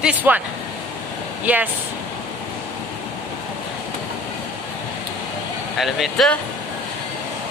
This one. Yes. Elevator.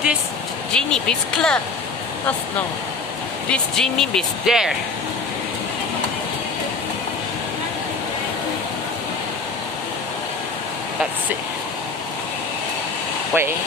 This genie is club. Oh, no. This genie is there. Let's see. Wait.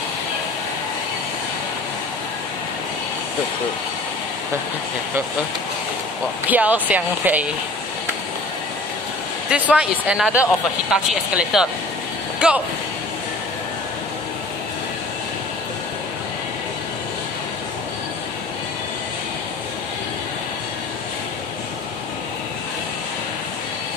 This one is another of a Hitachi escalator. Go!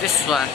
This one.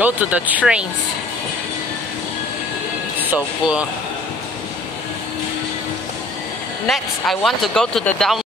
Go to the trains. So poor. Next, I want to go to the down.